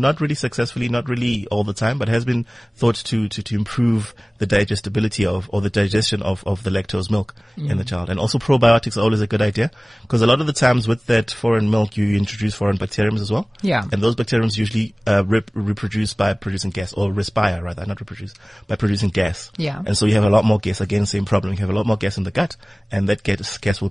not really successfully, not really all the time, but has been thought to, to, to improve the digestibility of, or the digestion of, of the lactose milk in Mm. the child. And also probiotics are always a good idea because a lot of the times with that foreign milk, you introduce foreign bacteriums as well. Yeah. And those bacteriums usually, uh, rep- reproduce by producing gas or respire rather, not reproduce, by producing gas. Yeah. And so you have a lot more gas. Again, same problem. You have a lot more gas in the gut and that gas, gas will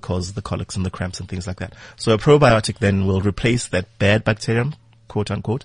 cause the colics and the cramps and things like that. So a probiotic then will replace that bad bacterium, quote unquote,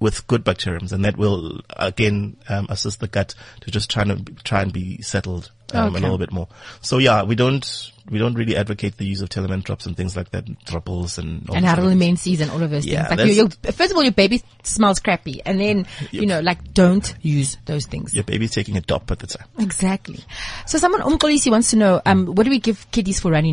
with good bacteriums, and that will again um, assist the gut to just try to try and be settled um, Okay. a little bit more. So yeah, we don't we don't really advocate the use of Telament drops and things like that, dropples and all and these how to other things. season, all of those Yeah, things. Like you, first of all, your baby smells crappy, and then you know, like, don't use those things. Your baby's taking a dop at the time. Exactly. So someone Umkolisi wants to know, um, what do we give kiddies for runny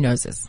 noses?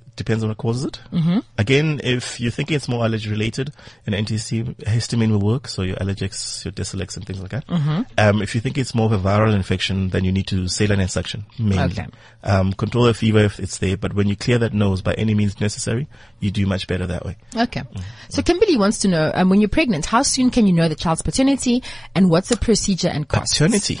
Depends on what causes it. Mm-hmm. Again, if you're thinking it's more allergy related, an antihistamine will work. So your Allergex, your Deselex and things like that. Mm-hmm. Um, if you think it's more of a viral infection, then you need to saline and suction mainly. Okay. Um, control the fever if it's there, but when you clear that nose by any means necessary, you do much better that way. Okay. So Kimberly wants to know, um, when you're pregnant, how soon can you know the child's paternity and what's the procedure and costs? Paternity.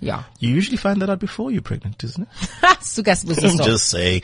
Yeah. You usually find that out before you're pregnant, isn't it? Just say.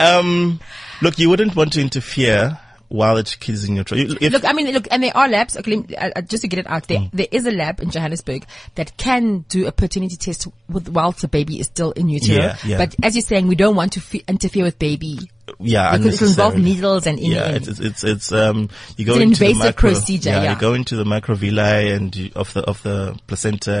Um, look, you wouldn't want to interfere while the kid is in your. If, Look, I mean, look, and there are labs. Okay, uh, uh, just to get it out there, Mm. there is a lab in Johannesburg that can do a paternity test with whilst the baby is still in utero. Yeah, yeah. But as you're saying, we don't want to interfere with baby yeah, because it will involve needles and Yeah, it's, it's, it's, um, you go It's an into the invasive micro, procedure, Yeah, yeah. you go into the microvilli and you, of the, of the placenta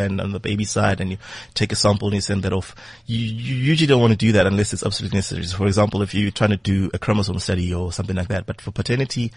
and on the baby side and you take a sample and you send that off. You, you usually don't want to do that unless it's absolutely necessary. So for example, if you're trying to do a chromosome study or something like that, but for paternity,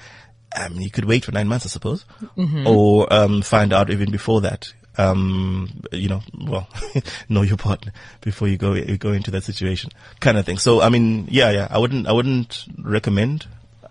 um, you could wait for nine months, I suppose, Mm-hmm. or, um, find out even before that. Um, you know, well, know your partner before you go, you go into that situation kind of thing. So, I mean, yeah, yeah, I wouldn't, I wouldn't recommend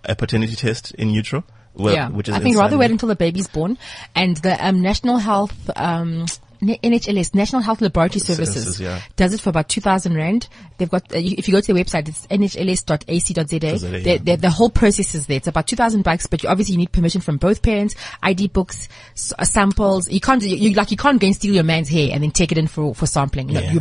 a paternity test in utero. Well, yeah, which is I think rather wait until the baby's born, and the um, National Health um, NHLS National Health Laboratory Services Services, yeah. does it for about two thousand rand. They've got uh, if you go to their website, it's nhls.ac.za. ZA, yeah. they- The whole process is there. It's about two thousand bucks, but you obviously you need permission from both parents, ID books, s- uh, samples. You can't you, you like you can't go and steal your man's hair and then take it in for for sampling. Yeah. you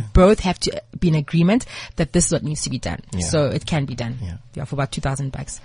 both have to be in agreement that this is what needs to be done. So it can be done. Yeah. Yeah, for about 2000 bucks.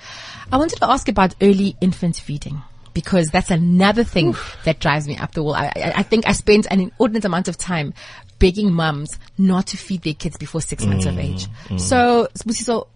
I wanted to ask about early infant feeding because that's another thing that drives me up the wall. I, I, I think I spent an inordinate amount of time begging mums not to feed their kids before six months of mm, age. Mm. So, so,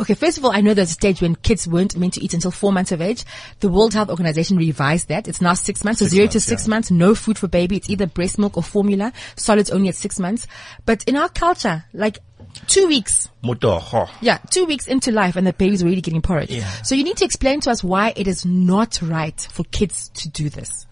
okay, first of all, I know there's a stage when kids weren't meant to eat until four months of age. The World Health Organization revised that. It's now six months, so Six zero to six yeah. months, no food for baby. It's either breast milk or formula. Solids only at six months. But in our culture, like two weeks, Motoho. yeah, two weeks into life and the baby's already getting porridge. Yeah. So you need to explain to us why it is not right for kids to do this.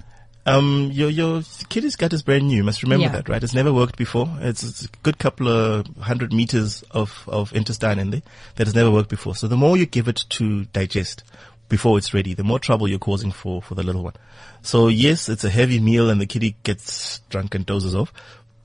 Um, your your kid's gut is brand new. You must remember Yeah. that, right? It's never worked before. It's, it's a good couple of hundred meters of of intestine in there that has never worked before. So the more you give it to digest before it's ready, the more trouble you're causing for for the little one. So yes, it's a heavy meal, and the kitty gets drunk and dozes off.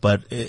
But uh,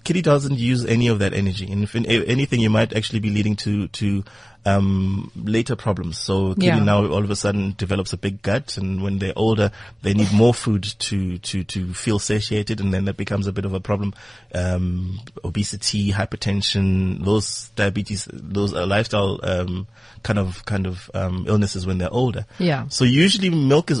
kitty doesn't use any of that energy, and if in, if anything, you might actually be leading to to um, later problems. So kitty Yeah. now all of a sudden develops a big gut, and when they're older, they need more food to to to feel satiated, and then that becomes a bit of a problem. Um, obesity, hypertension, those diabetes, those uh, lifestyle um, kind of kind of um, illnesses when they're older. Yeah. So usually milk is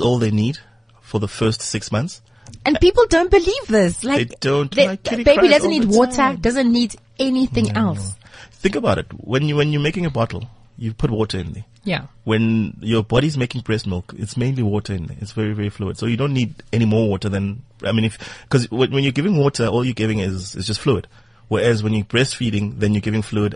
all they need for the first six months. And people don't believe this. Like They don't. they- My kitty baby doesn't need water, time. doesn't need anything else. Think about it. When you when you're making a bottle, you put water in there. Yeah. When your body's making breast milk, it's mainly water in there. It's very very fluid. So you don't need any more water than I mean, if because when, when you're giving water, all you're giving is is just fluid. Whereas when you're breastfeeding, then you're giving fluid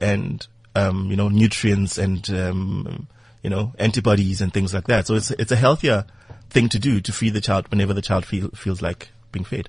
and um, you know nutrients and um, you know antibodies and things like that. So it's it's a healthier thing to do to feed the child whenever the child feel, feels like being fed.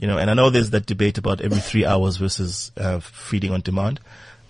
You know, and I know there's that debate about every three hours versus uh, feeding on demand.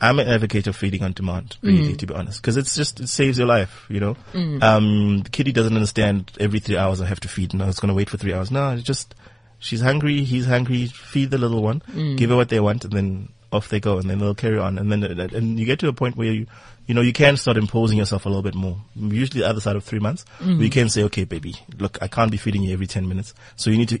I'm an advocate of feeding on demand, really, to be honest, because it's just it saves your life. You know, um, the kitty doesn't understand every three hours I have to feed. No, it's going to wait for three hours. No, it's just she's hungry, he's hungry. Feed the little one, give her what they want, and then off they go, and then they'll carry on. And then and you get to a point where you you know you can start imposing yourself a little bit more. Usually, the other side of three months, mm-hmm. where you can say, okay, baby, look, I can't be feeding you every ten minutes, so you need to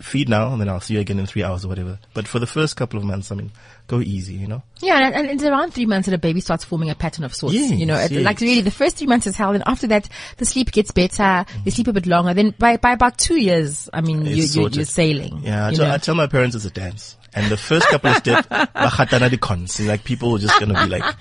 feed now, and then I'll see you again in three hours or whatever. But for the first couple of months, I mean, go easy, you know. Yeah, and, and it's around three months that a baby starts forming a pattern of sorts. Yes, you know, yes. like really the first three months is hell, and after that the sleep gets better, they mm-hmm. sleep a bit longer. Then by by about two years, I mean, It's you, you, sorted. you're sailing. Yeah, I you tell, tell my parents it's a dance. And the first couple of steps, bakhatana di cons. Like people are just gonna be like,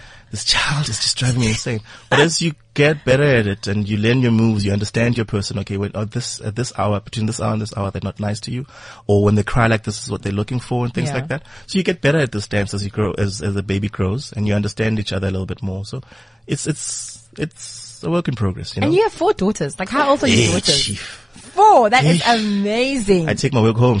this child is just driving me insane. But as you get better at it and you learn your moves, you understand your person. Okay, when oh, this at this hour, between this hour and this hour, they're not nice to you, or when they cry like this is what they're looking for, and things Yeah. like that. So you get better at this dance as you grow, as as the baby grows, and you understand each other a little bit more. So it's it's it's a work in progress. You know. and you have four daughters. Like how old are your daughters? chief. Four. That is amazing. I take my work home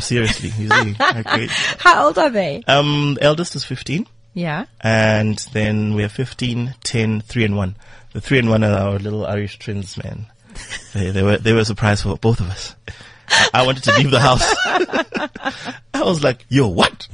seriously. You see, okay. how old are they? Um, eldest is fifteen. Yeah. and then we have 15, 10, 3 and 1. the three and one are our little Irish twins, man. They, they were, they were a surprise for both of us. I, I wanted to leave the house. I was like, yo, what?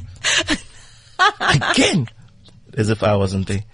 Again? As if I wasn't there.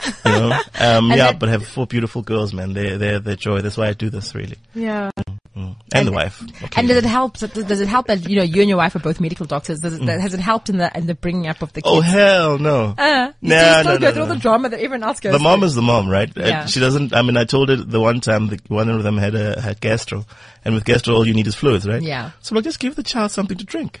You know? Um, yeah, that- but I have four beautiful girls, man. They're, they're the joy. That's why I do this, really. Yeah. Mm. And, the wife. And does it help? Does it help that you know you and your wife are both medical doctors? Does it, has it helped in the in the bringing up of the kids? Mm. Oh, hell no. Uh, Nah, no, go no, through all the drama that everyone else goes the mom through. is the mom, right? Uh, Yeah. She doesn't. I mean, I told her the one time the one of them had a had gastro, and with gastro, all you need is fluids, right? Yeah. So I'm like, just give the child something to drink.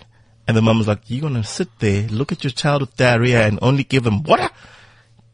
And the mom was like, "You're gonna sit there, look at your child with diarrhea, and only give them water?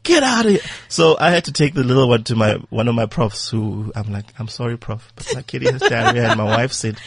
Get out of here!" So I had to take the little one to my one of my profs, who I'm like, "I'm sorry, prof, but my kitty has diarrhea," and my wife said,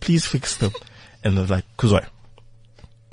"Please fix them." And they're like, "Kuzwai,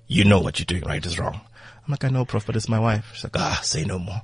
you know what you're doing right is wrong." I'm like, I know, prof, but it's my wife. She's like, ah, say no more.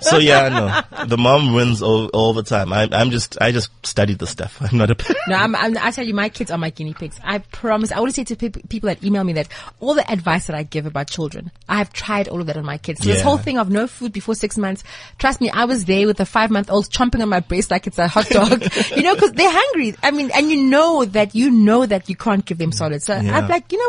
So yeah, no, the mom wins all, all the time. I, I'm just, I just studied the stuff. I'm not a. No, I'm, I'm, I tell you, my kids are my guinea pigs. I promise. I always say to peop people that email me that all the advice that I give about children, I have tried all of that on my kids. So this whole thing of no food before six months, trust me, I was there with a five month old chomping on my breast like it's a hot dog. you know, cause they're hungry. I mean, and you know that, you know that you can't give them solid. So Yeah. I'm like, you know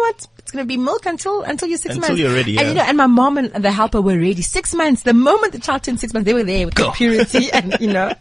what? It's going to be milk until, until you're six Until months. you're ready, And you know, and my mom and the helper were ready. Six months. The moment the child turned six months, they were there with the purity and, you know.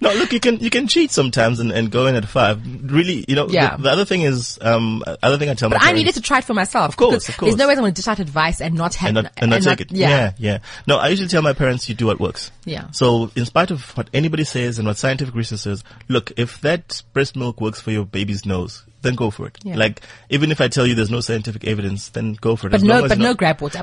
No, look, you can you can cheat sometimes and, and go in at five. Really, you know. Yeah. The, the other thing is, um, other thing I tell my But I parents- needed to try it for myself. Of course, of course. There's no way I want to dish out advice and not have and not, and not take it. Yeah. Yeah. yeah, No, I usually tell my parents you do what works. Yeah. So in spite of what anybody says and what scientific research says, look, if that breast milk works for your baby's nose, then go for it. Yeah. Like, even if I tell you there's no scientific evidence, then go for it. But As no- but no not- gripe water.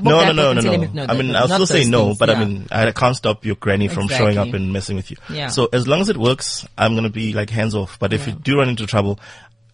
No, no, no, no, no. no, I mean, I'll still say those no, things, but yeah. I mean, I can't stop your granny from showing up and messing with you. Yeah. So as long as it works, I'm gonna be like hands off. But if you do run into trouble,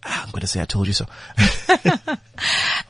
I'm gonna say I told you so.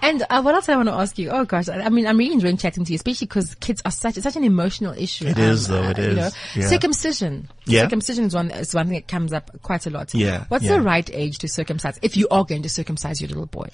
And uh, what else I want to ask you? Oh gosh, I, I mean, I'm really enjoying chatting to you, especially because kids are such it's such an emotional issue. It is, though, it You is. know, Yeah. circumcision. Yeah. Circumcision is one is one thing that comes up quite a lot. Yeah, What's yeah. the right age to circumcise if you are going to circumcise your little boy?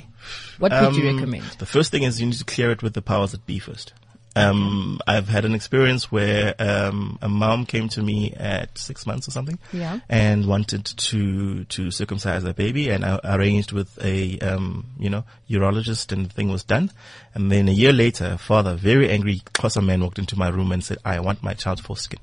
What would you Um, recommend? The first thing is you need to clear it with the powers that be first. Um, I've had an experience where um, a mom came to me at six months or something, Yeah. and wanted to to circumcise their baby, and I arranged with a um, you know urologist, and the thing was done. And then a year later, a father, very angry Xhosa man, walked into my room and said, "I want my child's foreskin."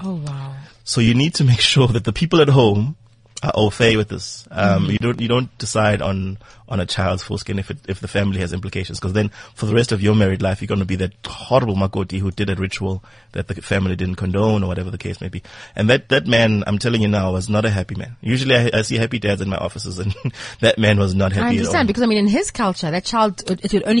Oh wow. So you need to make sure that the people at home are au fait with this. Mm-hmm. Um, You don't you don't decide on on a child's foreskin if it, if the family has implications, because then for the rest of your married life you're going to be that horrible makoti who did a ritual that the family didn't condone or whatever the case may be. And that that man, I'm telling you now, was not a happy man. Usually I, I see happy dads in my offices, and that man was not happy I at all. understand because I mean, in his culture, that child it would only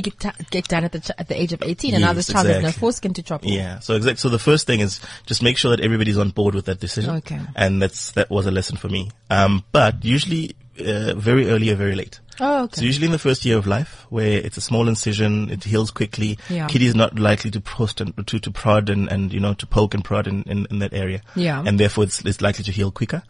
get, get done at the ch- at the age of 18, and now this child has no exactly. foreskin to chop. Yeah. So exact. So the first thing is just make sure that everybody's on board with that decision. Okay. And that's that was a lesson for me. Um, but usually uh, very early or very late. Oh, okay. So usually in the first year of life, where it's a small incision, it heals quickly. Yeah. Kitty is not likely to post and to, to prod and, and you know to poke and prod in, in, in that area. Yeah. And therefore it's, it's likely to heal quicker.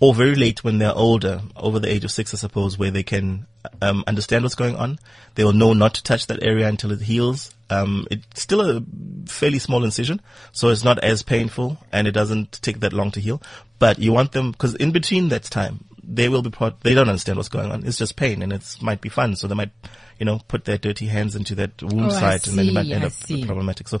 Or very late when they're older, over the age of six, I suppose, where they can um, understand what's going on. They will know not to touch that area until it heals. Um, it's still a fairly small incision, so it's not as painful and it doesn't take that long to heal. But you want them because in between that time, they will be part. They don't understand what's going on. It's just pain, and it might be fun. So they might, you know, put their dirty hands into that wound Oh, site, and then it might end I up see. problematic. So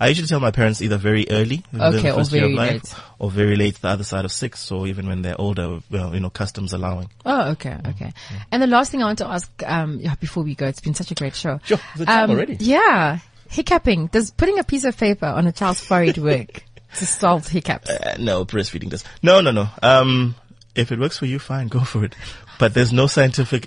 I usually tell my parents either very early, Okay, the or first year of very life, late. or very late, the other side of six, or even when they're older, well, you know, customs allowing. Oh, okay, okay. And the last thing I want to ask, um, yeah, before we go, it's been such a great show. Sure, time um, already? Yeah, hiccuping. Does putting a piece of paper on a child's forehead work to solve hiccups? Uh, no, breastfeeding does. No, no, no. Um, if it works for you, fine, go for it. But there's no scientific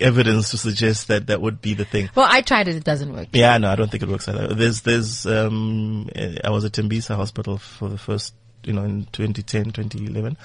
evidence to suggest that that would be the thing. Well, I tried it; it doesn't work. Yeah, no, I don't think it works either. There's, there's, um, uh, I was at Tembisa Hospital for the first, you know, in 2010, 2011.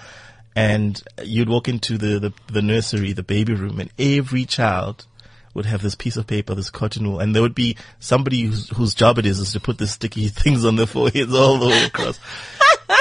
And you'd walk into the, the, the nursery, the baby room, and every child would have this piece of paper, this cotton wool, and there would be somebody whose, whose job it is, is to put the sticky things on their foreheads all the way across.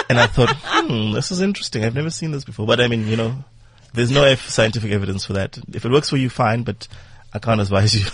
and I thought, hmm, this is interesting. I've never seen this before. But I mean, you know, there's no F- scientific evidence for that. If it works for you, fine, but I can't advise you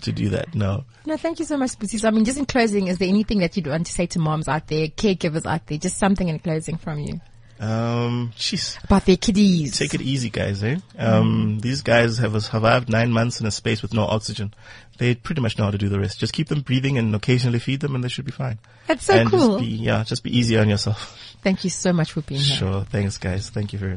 to do that. No. No, thank you so much, Busi. I mean, just in closing, is there anything that you'd want to say to moms out there, caregivers out there, just something in closing from you? Um, jeez. About their kiddies. Take it easy, guys, eh? Um, these guys have survived nine months in a space with no oxygen. They pretty much know how to do the rest. Just keep them breathing and occasionally feed them and they should be fine. That's so and cool. Just be, yeah, just be easy on yourself. Thank you so much for being here. Sure. Thanks, guys. Thank you very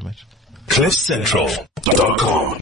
much. CliffCentral.com